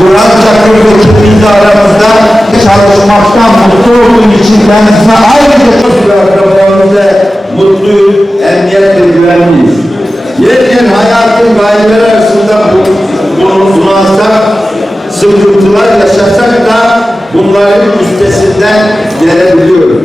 Murat Çakır ve ekibimiz aramızda çalışmaktan mutlu olduğum için kendisine ayrıca çok ve mutluyuz, emniyet ve güvenliyiz. Yer yer hayatın gayeleri arasında bu- bunu sunarsak, sıkıntılar yaşasak da bunların üstesinden gelebiliyoruz.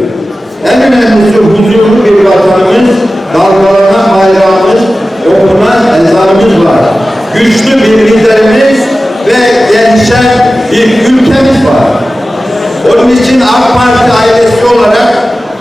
En önemlisi huzurlu bir vatanımız, gelişen bir ülkemiz var. Onun için AK Parti ailesi olarak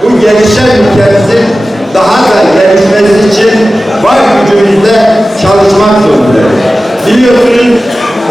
bu gelişen ülkemizin daha da gelişmesi için var gücümüzle çalışmak zorundayız. Biliyorsunuz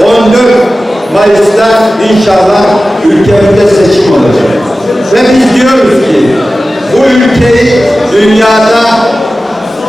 14 Mayıs'ta inşallah ülkemizde seçim olacak. Ve biz diyoruz ki bu ülkeyi dünyada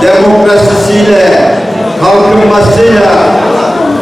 demokrasisiyle, kalkınmasıyla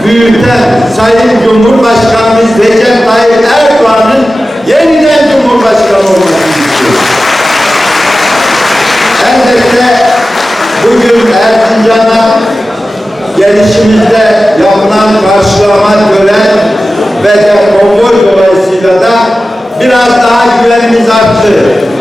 büyüten Sayın Cumhurbaşkanımız Recep Tayyip Erdoğan'ın yeniden Cumhurbaşkanı olmasını istiyoruz. Elbette bugün Erzincan'a gelişimizde yapılan karşılama gören ve de konvoy dolayısıyla da biraz daha güvenimiz arttı.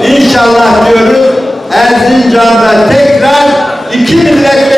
İnşallah diyoruz Erzincan'da tekrar iki milletvekili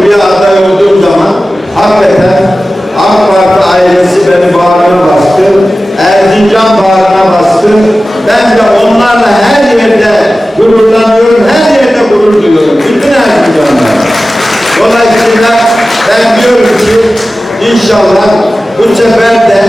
buraya aday olduğum zaman hakikaten AK Parti ailesi beni bağrına bastı. Erzincan bağrına bastı. Ben de onlarla her yerde gururlanıyorum. Her yerde gurur duyuyorum. Bütün Erzincanlar. Dolayısıyla ben diyorum ki inşallah bu sefer de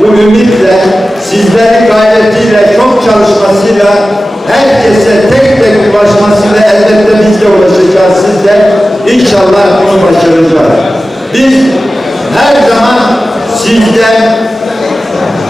bu ümitle sizlerin gayretiyle çok çalışmasıyla herkese tek tek ulaşmasıyla elbette biz de ulaşacağız siz inşallah bunu başaracağız. Biz her zaman sizden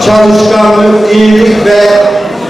çalışkanlık, iyilik ve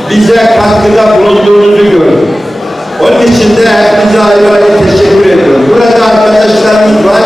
bize katkıda bulunduğunuzu gördük. Onun için de hepinize ayrı ayrı teşekkür ediyorum. Burada arkadaşlarımız var.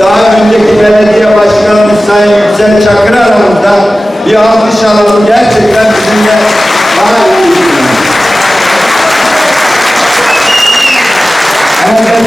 Daha önceki belediye başkanımız Sayın Yüksel Çakır aramızda bir alkış alalım. Gerçekten bizimle daha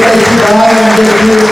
Elbette ki daha önceki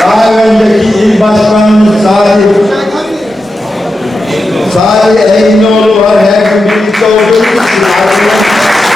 daha önceki il başkanımız Salih Salih Eğinoğlu var. Her gün birlikte olduğumuz için artık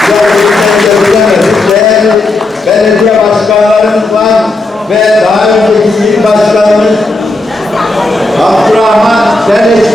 gerçekten görülemedik. Değerli belediye başkanlarımız var ve daha önceki il başkanımız Abdurrahman Deniz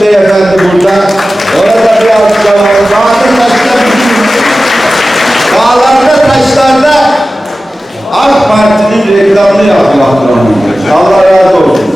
Bey. Allah razı olsun.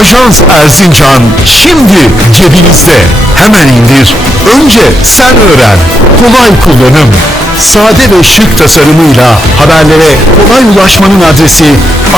Ajans Erzincan şimdi cebinizde. Hemen indir. Önce sen öğren. Kolay kullanım. Sade ve şık tasarımıyla haberlere kolay ulaşmanın adresi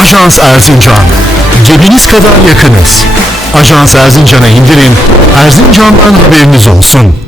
Ajans Erzincan. Cebiniz kadar yakınız. Ajans Erzincan'a indirin. Erzincan'dan haberiniz olsun.